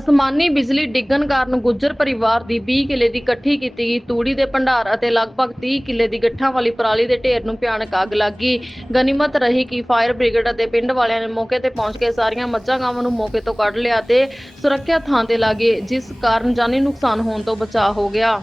ਅਸਮਾਨੀ ਬਿਜਲੀ ਡਿੱਗਣ ਕਾਰਨ ਗੁੱਜਰ ਪਰਿਵਾਰ ਦੀ 20 ਕਿੱਲੇ ਦੀ ਇਕੱਠੀ ਕੀਤੀ ਗਈ ਤੂੜੀ ਦੇ ਭੰਡਾਰ ਅਤੇ ਲਗਭਗ 30 ਕਿੱਲੇ ਦੀ ਗੱਠਾਂ ਵਾਲੀ ਪਰਾਲੀ ਦੇ ਢੇਰ ਨੂੰ ਭਿਆਨਕ ਅੱਗ ਲੱਗ ਗਈ। ਗਨੀਮਤ ਰਹੀ ਕਿ ਫਾਇਰ ਬ੍ਰਿਗੇਡ ਅਤੇ ਪਿੰਡ ਵਾਲਿਆਂ ਨੇ ਮੌਕੇ ਤੇ ਪਹੁੰਚ ਕੇ ਸਾਰੀਆਂ ਮੱਝਾਂ ਗਾਵਾਂ ਨੂੰ ਮੌਕੇ ਤੋਂ ਕੱਢ ਲਿਆ ਤੇ ਸੁਰੱਖਿਆ ਥਾਂ ਤੇ ਲਾਗੇ, ਜਿਸ ਕਾਰਨ ਜਾਨੀ ਨੁਕਸਾਨ ਹੋਣ ਤੋਂ ਬਚਾਅ ਹੋ ਗਿਆ।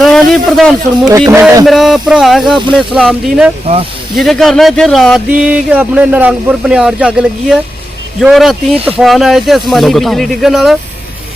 ਹਾਂ ਜੀ ਪ੍ਰਧਾਨ ਸੁਰਮੁਦੀ ਨੇ ਮੇਰਾ ਭਰਾ ਹੈਗਾ ਆਪਣੇ ਇਸਲਾਮਦੀਨ ਹਾਂ। ਜਿਹਦੇ ਘਰ ਨਾ ਇੱਥੇ ਰਾਤ ਦੀ ਆਪਣੇ ਨਰੰਗਪੁਰ ਪਨਿਆੜ ਚ ਅੱਗ ਲੱਗੀ ਹੈ। ਜੋ ਰਾਤੀ ਤੂਫਾਨ ਆਏ ਤੇ ਅਸਮਾਨੀ ਬਿਜਲੀ ਡਿੱਗਣ ਨਾਲ।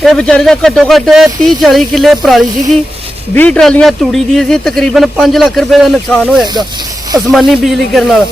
ਇਹ ਵਿਚਾਰੇ ਦਾ ਘੱਟੋ ਘੱਟ 30 40 ਕਿੱਲੇ ਪਰਾਲੀ ਸੀਗੀ। 20 ਟਰਾਲੀਆਂ ਤੂੜੀ ਦੀ ਸੀ ਤਕਰੀਬਨ 5 ਲੱਖ ਰੁਪਏ ਦਾ ਨੁਕਸਾਨ ਹੋਇਆ ਹੈਗਾ ਅਸਮਾਨੀ ਬਿਜਲੀ ਗਿਰਨ ਨਾਲ।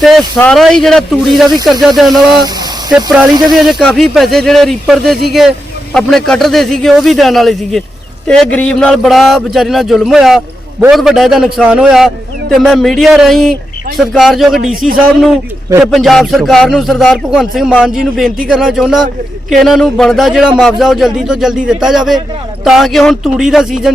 ਤੇ ਸਾਰਾ ਹੀ ਜਿਹੜਾ ਤੂੜੀ ਦਾ ਵੀ ਕਰਜ਼ਾ ਦੇਣ ਵਾਲਾ ਤੇ ਪਰਾਲੀ ਦੇ ਵੀ ਅਜੇ ਕਾਫੀ ਪੈਸੇ ਜਿਹੜੇ ਰੀਪਰ ਦੇ ਸੀਗੇ ਆਪਣੇ ਕਟਰ ਦੇ ਸੀਗੇ ਉਹ ਵੀ ਦੇਣ ਵਾਲੇ ਸੀਗੇ। ਤੇ ਇਹ ਗਰੀਬ ਨਾਲ ਬੜਾ ਵਿਚਾਰੀ ਨਾਲ ਜ਼ੁਲਮ ਹੋਇਆ, ਬਹੁਤ ਵੱਡਾ ਇਹਦਾ ਨੁਕਸਾਨ ਹੋਇਆ ਤੇ ਮੈਂ ਮੀਡੀਆ ਰਾਹੀਂ ਸਤਿਕਾਰਯੋਗ ਡੀਸੀ ਸਾਹਿਬ ਨੂੰ ਤੇ ਪੰਜਾਬ ਸਰਕਾਰ ਨੂੰ ਸਰਦਾਰ ਭਗਵੰਤ ਸਿੰਘ ਮਾਨ ਜੀ ਨੂੰ ਬੇਨਤੀ ਕਰਨਾ ਚਾਹੁੰਦਾ ਕਿ ਇਹਨਾਂ ਨੂੰ ਬਣਦਾ ਜਿਹੜਾ ਮੁਆਵਜ਼ਾ ਉਹ ਜਲਦੀ ਤੋਂ ਜਲਦੀ ਦਿੱਤਾ ਜਾਵੇ, ਤਾਂ ਕਿ ਹੁਣ ਤੂੜੀ ਦਾ ਸੀਜ਼ਨ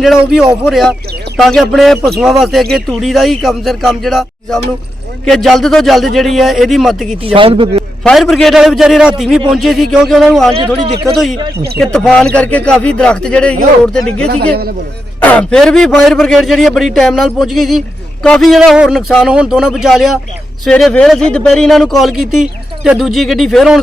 ਜਿਹੜਾ ਉਹ ਵੀ ਆਫ ਹੋ ਰਿਹਾ, ਤਾਂ ਕਿ ਆਪਣੇ ਪਸ਼ੂਆਂ ਵਾਸਤੇ ਅੱਗੇ ਤੂੜੀ ਦਾ ਹੀ ਕੰਮ, ਸਿਰ ਕੰਮ ਜਿਹੜਾ ਸਾਹਿਬ ਨੂੰ, ਕਿ ਜਲਦ ਤੋਂ ਜਲਦ ਜਿਹੜੀ ਹੈ ਇਹਦੀ ਮਦਦ ਕੀਤੀ ਜਾਵੇ। ਫਾਇਰ ਬ੍ਰਿਗੇਡ ਵਾਲੇ ਵਿਚਾਰੇ ਰਾਤੀ ਵੀ ਪਹੁੰਚੇ ਸੀ ਕਿਉਂਕਿ ਉਹਨਾਂ ਨੂੰ ਆਉਣ 'ਚ ਥੋੜੀ ਦਿੱਕਤ ਹੋਈ ਕਿ ਤੂਫਾਨ ਕਰਕੇ ਕਾਫੀ ਦਰਖਤ ਜਿਹੜੇ ਸੀ ਉਹ ਰੋਡ ਤੇ ਡਿੱਗੇ ਸੀਗੇ। ਫਿਰ ਵੀ ਫਾਇਰ ਬ੍ਰਿਗੇਡ ਜਿਹੜੀ ਹੈ ਬੜੀ ਟਾਈਮ ਨਾਲ ਪਹੁੰਚ ਗਈ ਸੀ। ਕਾਫੀ ਜਿਹੜਾ ਹੋਰ ਨੁਕਸਾਨ ਹੋਣ ਤੋਂ ਨਾ ਬਚਾ ਲਿਆ। ਸਵੇਰੇ ਫਿਰ ਅਸੀਂ ਦੁਪਹਿਰੀ ਇਹਨਾਂ ਨੂੰ ਕਾਲ ਕੀਤੀ ਤੇ ਦੂਜੀ ਗੱਡੀ ਫਿਰ ਹੁਣ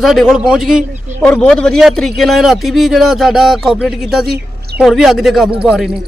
ਸਾਡੇ ਕੋਲ ਪਹੁੰਚ ਗਈ ਔਰ ਬਹੁਤ ਵਧੀਆ ਤਰੀਕੇ ਨਾਲ ਰਾਤੀ ਵੀ ਜਿਹੜਾ ਸਾਡਾ ਕੋਆਪਰੇਟ ਕੀਤਾ ਸੀ, ਹੁਣ ਵੀ ਅੱਗ ਤੇ ਕਾਬੂ ਪਾ ਰਹੇ ਨੇ।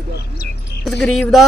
ਇਸ ਗਰੀਬ ਦਾ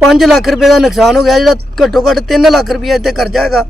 5 ਲੱਖ ਰੁਪਏ ਦਾ ਨੁਕਸਾਨ ਹੋ ਗਿਆ ਜਿਹੜਾ ਘੱਟੋ ਘੱਟ 3 ਲੱਖ ਰੁਪਏ ਇੱਥੇ ਕਰਜ਼ਾ ਹੈਗਾ,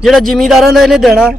ਜਿਹੜਾ ਜ਼ਿਮੀਂਦਾਰਾਂ ਦਾ ਇਹਨੇ ਦੇਣਾ।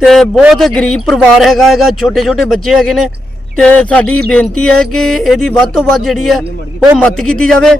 ਤੇ ਬਹੁਤ ਗਰੀਬ ਪਰਿਵਾਰ ਹੈਗਾ ਹੈਗਾ ਛੋਟੇ ਛੋਟੇ ਬੱਚੇ ਹੈਗੇ ਨੇ। ਤੇ ਸਾਡੀ ਬੇਨਤੀ ਹੈ ਕਿ ਇਹਦੀ ਵੱਧ ਤੋਂ ਵੱਧ ਜਿਹੜੀ ਹੈ ਉਹ ਮਦਦ ਕੀਤੀ ਜਾਵੇ।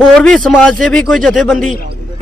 ਹੋਰ ਵੀ ਸਮਾਜ ਸੇਵੀ ਕੋਈ ਜਥੇਬੰਦੀ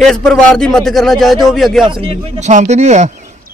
ਇਸ ਪਰਿਵਾਰ ਦੀ ਮਦਦ ਕਰਨਾ ਚਾਹੇ ਤਾਂ ਉਹ ਵੀ ਅੱਗੇ ਆ ਸਕਦੀ ਸ਼ਾਂਤੀ ਨਹੀਂ ਹੋਇਆ?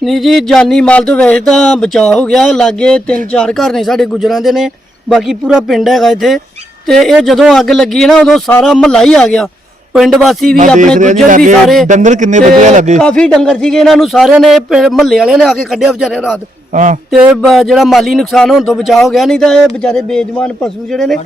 ਨਹੀਂ ਜੀ ਜਾਨੀ ਮਾਲ ਤੋਂ ਵੈਸੇ ਤਾਂ ਬਚਾਅ ਹੋ ਗਿਆ। ਲਾਗੇ ਤਿੰਨ ਚਾਰ ਘਰ ਨੇ ਸਾਡੇ ਗੁਜਰਾਂ ਦੇ ਨੇ। ਬਾਕੀ ਪੂਰਾ ਪਿੰਡ ਹੈਗਾ ਇੱਥੇ। ਤੇ ਇਹ ਜਦੋਂ ਅੱਗ ਲੱਗੀ ਨਾ ਉਦੋਂ ਸਾਰਾ ਮਹੱਲਾ ਹੀ ਆ ਗਿਆ। ਪਿੰਡ ਵਾਸੀ ਵੀ ਆਪਣੇ ਗੁਜਰ ਵੀ ਸਾਰੇ ਡੰਗਰ ਕਿੰਨੇ ਆ ਲਾਗੇ। ਕਾਫੀ ਡੰਗਰ ਸੀਗੇ ਇਹਨਾਂ ਨੂੰ ਸਾਰਿਆਂ ਨੇ ਮਹੱਲੇ ਵਾਲਿਆਂ ਨੇ ਆ ਕੇ ਕੱਢਿਆ ਵਿਚਾਰੇ ਰਾਤ। ਹਾਂ। ਤੇ ਜਿਹੜਾ ਮਾਲੀ ਨੁਕਸਾਨ ਹੋਣ ਤੋਂ ਬਚਾਅ ਹੋ ਗਿਆ ਨਹੀਂ ਤਾਂ ਇਹ ਵਿਚਾਰੇ ਬੇਜਮਾਨ ਪਸ਼ੂ ਜਿਹੜੇ ਨੇ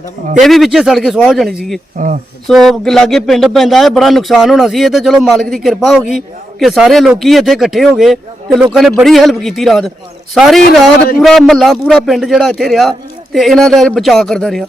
ਇਹ ਵੀ ਵਿੱਚੇ ਸੜ ਕੇ ਸੁਆਹ ਹੋ ਜਾਣੇ ਸੀਗੇ। ਹਾਂ। ਸੋ ਲਾਗੇ ਪਿੰਡ ਪੈਂਦਾ ਹੈ ਬੜਾ ਨੁਕਸਾਨ ਹੋਣਾ ਸੀ ਇਹ ਤੇ ਚਲੋ ਮਾਲਕ ਦੀ ਕਿਰਪਾ ਹੋ ਗਈ ਕਿ ਸਾਰੇ ਲੋਕੀ ਇੱਥੇ ਇਕੱਠੇ ਹੋ ਗਏ ਤੇ ਲੋਕਾਂ ਨੇ ਬੜੀ ਹੈਲਪ ਕੀਤੀ ਰਾਤ। ਸਾਰੀ ਰਾਤ ਪੂਰਾ ਮਹੱਲਾ ਪੂਰਾ ਪਿੰਡ ਜਿਹੜਾ ਇੱਥੇ ਰਿਹਾ ਤੇ ਇਹਨਾਂ ਦਾ ਬਚਾਅ ਕਰਦਾ ਰਿਹਾ।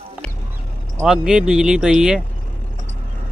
ਅੱਗੇ ਬਿਜਲੀ ਪਈ ਹੈ।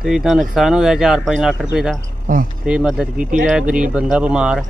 ਤੇ ਇਦਾਂ ਨੁਕਸਾਨ ਹੋਇਆ 4-5 ਲੱਖ ਰੁਪਏ ਦਾ। ਹਾਂ। ਤੇ ਮਦਦ ਕੀਤੀ ਜਾਏ ਗਰੀਬ ਬੰਦਾ ਬਿਮਾਰ।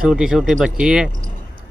ਛੋਟੇ ਛੋਟੇ ਬੱਚੇ ਹੈ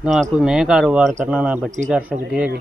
ਨਾ ਕੋਈ ਮੈਂ ਕਾਰੋਬਾਰ ਕਰਨਾ ਨਾ ਬੱਚੇ ਕਰ ਸਕਦੇ ਹੈਗੇ।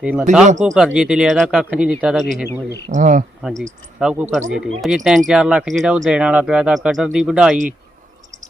ਤੇ ਮੈਂ ਸਭ ਕੋ ਕਰਜ਼ੇ ਤੇ ਲਿਆ ਦਾ ਕੱਖ ਨਹੀਂ ਦਿੱਤਾ ਦਾ ਕਿਸੇ ਨੂੰ ਅਜੇ ਹਾਂ। ਹਾਂਜੀ ਸਭ ਕੋ ਕਰਜ਼ੇ ਤੇ। ਅਜੇ 3-4 ਲੱਖ ਜਿਹੜਾ ਉਹ ਦੇਣ ਵਾਲਾ ਪਿਆ ਦਾ ਕਟਰ ਦੀ ਵਢਾਈ।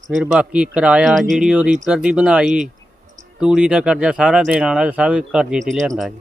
ਫਿਰ ਬਾਕੀ ਕਿਰਾਇਆ ਜਿਹੜੀ ਉਹ ਰੀਪਰ ਦੀ ਬਣਾਈ। ਤੂੜੀ ਦਾ ਕਰਜ਼ਾ ਸਾਰਾ ਦੇਣ ਵਾਲਾ ਸਭ ਕਰਜ਼ੇ ਤੇ ਲਿਆਂਦਾ ਜੀ।